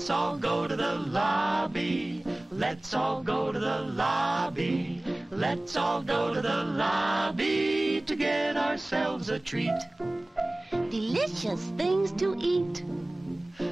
Let's all go to the lobby. Let's all go to the lobby. Let's all go to the lobby to get ourselves a treat. Delicious things to eat.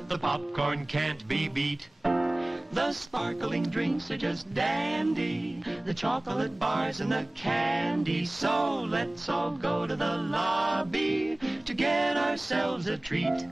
The popcorn can't be beat. The sparkling drinks are just dandy. The chocolate bars and the candy. So let's all go to the lobby to get ourselves a treat.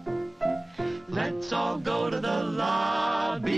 Let's all go to the lobby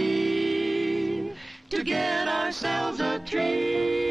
to get ourselves a treat.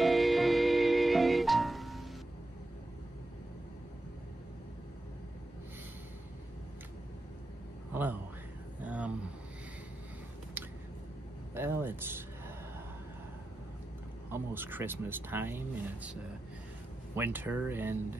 Hello. Um, well, it's almost Christmas time, and it's uh, winter, and uh,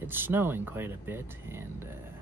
it's snowing quite a bit, and uh,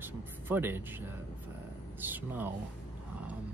some footage of uh, snow um,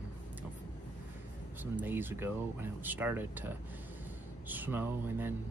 some days ago when it started to snow, and then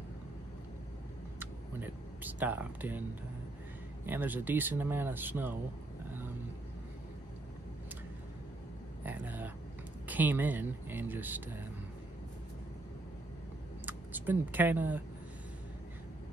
when it stopped, and uh, and there's a decent amount of snow um, that uh, came in and just um, it's been kind of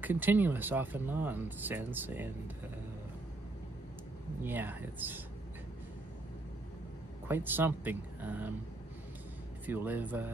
continuous off and on since and uh, yeah it's quite something um, if you live uh,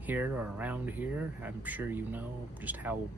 here or around here I'm sure you know just how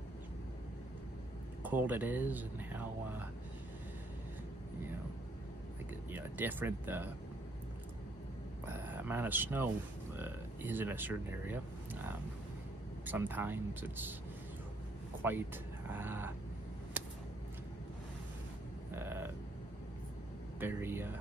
cold it is and how uh, you know like you know different the uh, amount of snow uh, is in a certain area. Um, sometimes it's quite uh, very uh,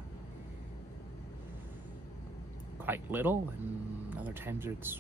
quite little, and other times it's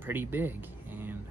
pretty big and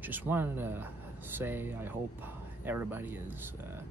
just wanted to say I hope everybody is uh,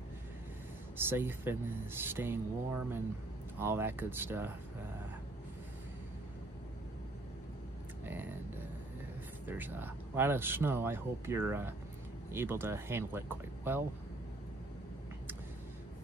safe and is staying warm and all that good stuff. Uh, and uh, if there's a lot of snow, I hope you're uh, able to handle it quite well.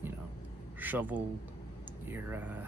You know, shovel your uh,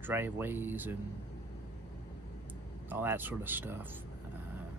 driveways and all that sort of stuff Uh,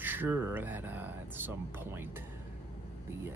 sure that uh, at some point the uh,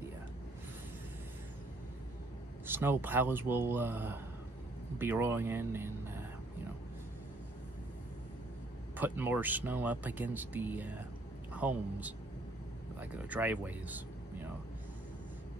the uh, snow plows will uh, be rolling in and putting more snow up against the uh, homes like the driveways you know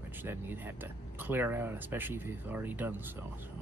which then you'd have to clear out especially if you've already done so, so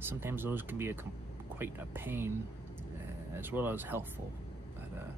sometimes those can be a quite a pain uh, as well as helpful. But uh,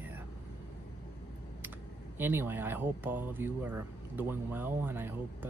yeah. Anyway, I hope all of you are doing well, and I hope uh,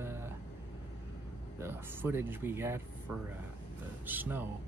the footage we got for uh, the snow.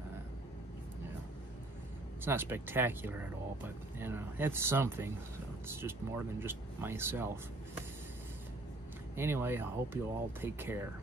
Uh, you know, it's not spectacular at all, but you know, it's something. So it's just more than just myself. Anyway, I hope you all take care.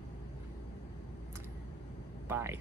Bye.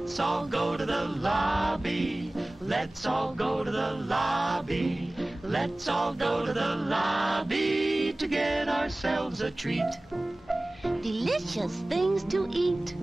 Let's all go to the lobby. Let's all go to the lobby. Let's all go to the lobby to get ourselves a treat. Delicious things to eat.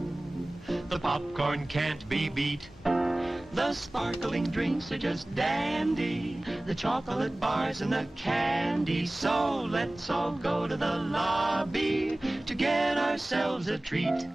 The popcorn can't be beat. The sparkling drinks are just dandy. The chocolate bars and the candy. So let's all go to the lobby to get ourselves a treat.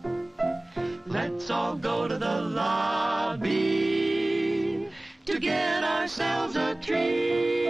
Let's all go to the lobby to get ourselves a treat.